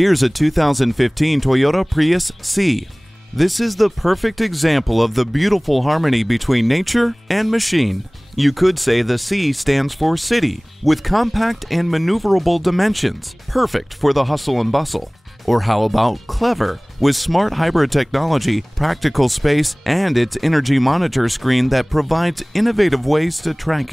Here's a 2015 Toyota Prius C. This is the perfect example of the beautiful harmony between nature and machine. You could say the C stands for city, with compact and maneuverable dimensions, perfect for the hustle and bustle. Or how about clever, with smart hybrid technology, practical space, and its energy monitor screen that provides innovative ways to track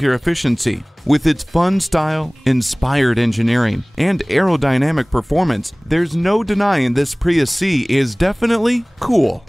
your efficiency. With its fun style, inspired engineering, and aerodynamic performance, there's no denying this Prius C is definitely cool.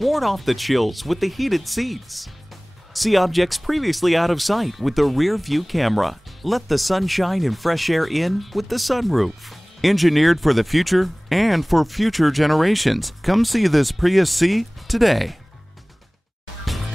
Ward off the chills with the heated seats. See objects previously out of sight with the rear view camera. Let the sunshine and fresh air in with the sunroof. Engineered for the future and for future generations. Come see this Prius C today.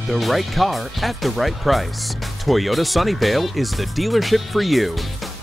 The right car at the right price. Toyota Sunnyvale is the dealership for you.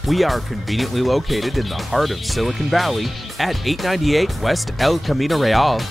We are conveniently located in the heart of Silicon Valley at 898 West El Camino Real